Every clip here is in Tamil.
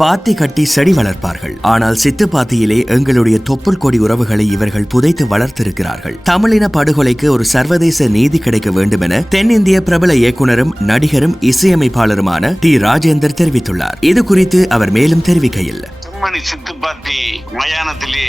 பாத்தி கட்டி செடி வளர்ப்பார்கள். ஆனால் சித்து பாத்தியிலே எங்களுடைய தொப்புள் கொடி உறவுகளை இவர்கள் புதைத்து வளர்த்திருக்கிறார்கள். தமிழின படுகொலைக்கு ஒரு சர்வதேச நீதி கிடைக்க வேண்டும் என தென்னிந்திய பிரபல இயக்குனரும் நடிகரும் இசையமைப்பாளருமான டி. ராஜேந்தர் தெரிவித்துள்ளார். இது குறித்து அவர் மேலும் தெரிவிக்கையில். செம்மணி சித்துப்பாத்தி மயானத்திலே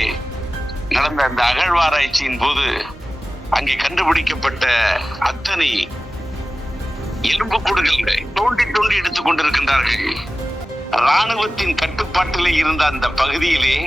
நடந்த அந்த அகழ்வாராய்ச்சியின் போது அங்கே கண்டுபிடிக்கப்பட்ட அத்தனை எலும்புக்கூடுகள் தோண்டி தோண்டி எடுத்துக் கொண்டிருக்கின்றார்கள். ராணுவத்தின் கட்டுப்பாட்டிலே இருந்த அந்த பகுதியிலே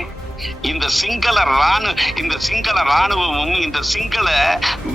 இந்த சிங்கள ராணு இந்த சிங்கள ராணுவமும் இந்த சிங்கள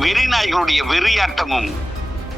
வெறிநாய்களுடைய வெறியாட்டமும்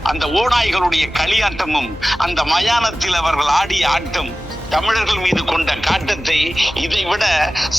அந்த ஓநாய்களுடைய களியாட்டமும் அந்த மயானத்தில் அவர்கள் ஆடிய ஆட்டம் தமிழர்கள் மீது கொண்ட காட்டத்தை இதை விட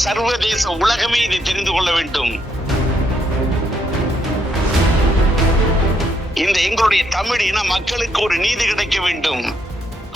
சர்வதேச உலகமே இதை தெரிந்து கொள்ள வேண்டும். இந்த எங்களுடைய தமிழ் இன மக்களுக்கு ஒரு நீதி கிடைக்க வேண்டும்.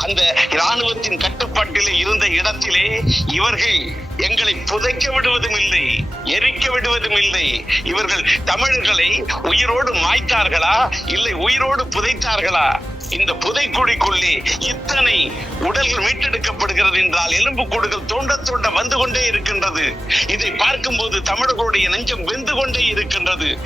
அந்த இராணுவத்தின் கட்டுப்பாட்டில் இருந்த இடத்திலே இவர்கள் எங்களை புதைக்க விடுவதும் இல்லை எரிக்க விடுவதும் இல்லை. இவர்கள் தமிழர்களை உயிரோடு மாய்த்தார்களா? இல்லை உயிரோடு புதைத்தார்களா? இந்த புதைக்குழிக்குள்ளே இத்தனை உடல்கள் மீட்டெடுக்கப்படுகிறது என்றால் எலும்புக்கூடுகள் தோண்ட தோண்ட வந்து கொண்டே இருக்கின்றது. இதை பார்க்கும்போது தமிழர்களுடைய நெஞ்சம் வெந்து கொண்டே இருக்கின்றது.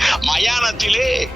மயானத்திலே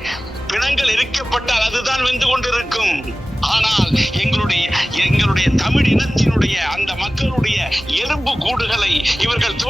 பிணங்கள் எரிக்கப்பட்டால் அதுதான் வெந்து கொண்டிருக்கும்.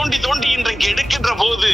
தோண்டி தோண்டி இன்றைக்கு எடுக்கின்ற போது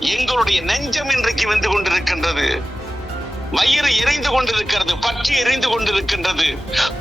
எங்களுடைய நெஞ்சம் இன்றைக்கு வந்து கொண்டிருக்கின்றது. வயிறு எரிந்து கொண்டிருக்கிறது பற்றி எரிந்து கொண்டிருக்கின்றது.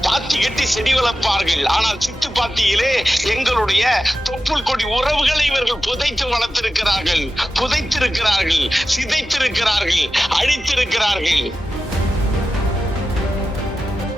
பாத்தி கட்டி செடி வளர்ப்பார்கள். ஆனால் சித்து பாத்தியிலே எங்களுடைய தொப்புள் கொடி உறவுகளை இவர்கள் புதைத்து வளர்த்திருக்கிறார்கள். புதைத்திருக்கிறார்கள் சிதைத்திருக்கிறார்கள் அழித்திருக்கிறார்கள்.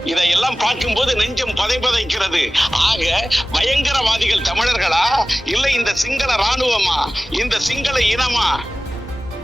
இதையெல்லாம் பார்க்கும்போது நெஞ்சம் பதை பதைக்கிறது ஆக பயங்கரவாதிகள் தமிழர்களா? இல்லை இந்த சிங்கள ராணுவமா இந்த சிங்கள இனமா?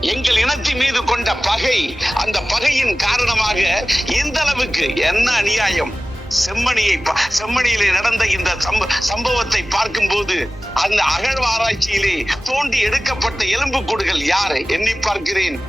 எங்கள் இனத்தின் மீது கொண்ட பகை அந்த பகையின் காரணமாக இந்த அளவுக்கு என்ன அநியாயம்? செம்மணியை பா- செம்மணியிலே நடந்த இந்த சம்ப சம்பவத்தை பார்க்கும்போது அந்த அகழ்வாராய்ச்சியிலே தோண்டி எடுக்கப்பட்ட எலும்புக்கூடுகள் யார்? எண்ணி பார்க்கிறேன்.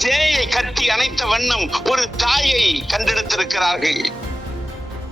சேயை கட்டி அணைத்த வண்ணம் ஒரு தாயை கண்டெடுத்திருக்கிறார்கள்.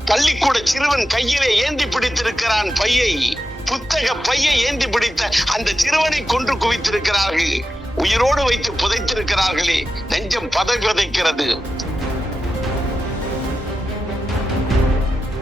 பள்ளிக்கூட சிறுவன் கையிலே ஏந்தி பிடித்திருக்கிறான் பையை. புத்தக பையை ஏந்தி பிடித்த அந்த சிறுவனை கொன்று குவித்திருக்கிறார்கள். உயிரோடு வைத்து புதைத்திருக்கிறார்களே நெஞ்சம் பதை பதைக்கிறது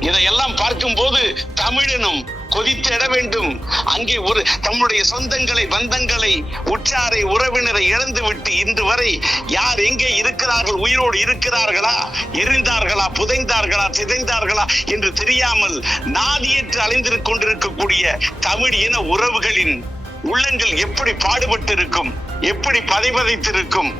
இதையெல்லாம் பார்க்கும்போது தமிழினும் கொதித்திட வேண்டும். அங்கே ஒரு தம்முடைய சொந்தங்களை பந்தங்களை உற்றாரை உறவினரை இழந்து விட்டு இன்று வரை யார் எங்கே இருக்கிறார்கள் உயிரோடு இருக்கிறார்களா எரிந்தார்களா புதைந்தார்களா சிதைந்தார்களா என்று தெரியாமல் நாதியற்று அலைந்து கொண்டிருக்கக்கூடிய தமிழ் இன உறவுகளின் உள்ளங்கள் எப்படி பாடுபட்டிருக்கும் எப்படி பதைபதைத்திருக்கும்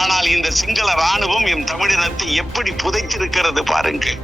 ஆனால் இந்த சிங்கள ராணுவம் எம் தமிழினத்தை எப்படி புதைத்திருக்கிறது பாருங்கள்.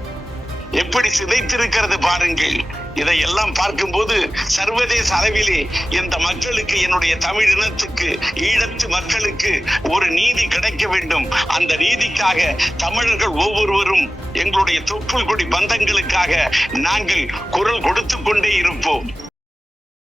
எப்படி சிதைத்திருக்கிறது பாருங்கள். இதையெல்லாம் பார்க்கும்போது சர்வதேச அளவிலே இந்த மக்களுக்கு என்னுடைய தமிழ் இனத்துக்கு ஈழத்து மக்களுக்கு ஒரு நீதி கிடைக்க வேண்டும். அந்த நீதிக்காக தமிழர்கள் ஒவ்வொருவரும் எங்களுடைய தொப்புள் கொடி பந்தங்களுக்காக நாங்கள் குரல் கொடுத்து கொண்டே இருப்போம்.